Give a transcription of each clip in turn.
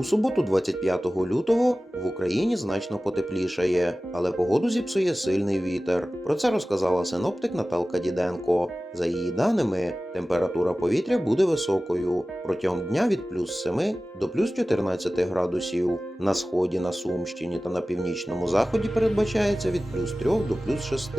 У суботу, 25 лютого, в Україні значно потеплішає, але погоду зіпсує сильний вітер. Про це розказала синоптик Наталка Діденко. За її даними, температура повітря буде високою протягом дня від плюс 7 до плюс 14 градусів. На сході, на Сумщині та на північному заході передбачається від плюс 3 до плюс 6.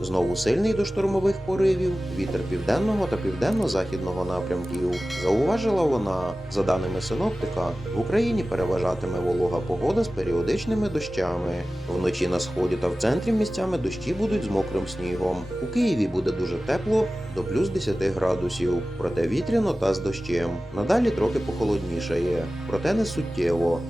Знову сильний до штормових поривів, вітер південного та південно-західного напрямків. Зауважила вона, за даними синоптика, в Україні переважатиме волога погода з періодичними дощами. Вночі на сході та в центрі місцями дощі будуть з мокрим снігом. У Києві буде дуже тепло до плюс 10 градусів, проте вітряно та з дощем. Надалі трохи похолоднішає, проте не суттєво.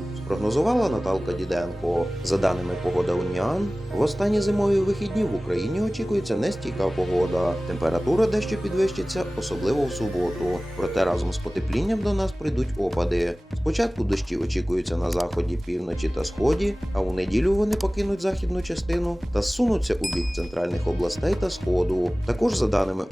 Спрогнозувала Наталка Діденко. За даними погода Уніан, в останні зимові вихідні в Україні очікується нестійка погода. Температура дещо підвищиться, особливо в суботу. Проте разом з потеплінням до нас прийдуть опади. Спочатку дощі очікуються на заході, півночі та сході, а у неділю вони покинуть західну частину та зсунуться у бік центральних областей та сходу. Також за даними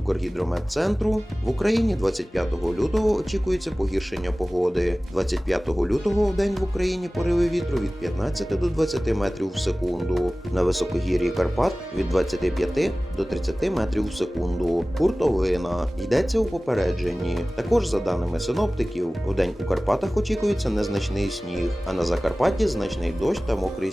Укргідрометцентру, в Україні 25 лютого очікується погіршення погоди. 25 лютого в день в Україні пориви вітру від 15 до 20 метрів в секунду. На високогір'ї Карпат від 25 до 30 метрів в секунду. Куртовина йдеться у попередженні. Також за даними синоптиків, в день у Карпатах очікується незначний сніг, а на Закарпатті значний дощ та мокрий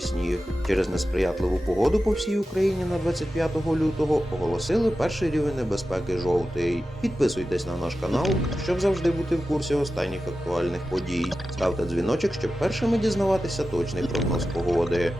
сніг. Через несприятливу погоду по всій Україні на 25 лютого оголосили перший рівень небезпеки жовтий. Підписуйтесь на наш канал, щоб завжди бути в курсі останніх актуальних подій. Ставте дзвіночок, щоб першими дізнаватися точний прогноз погоди.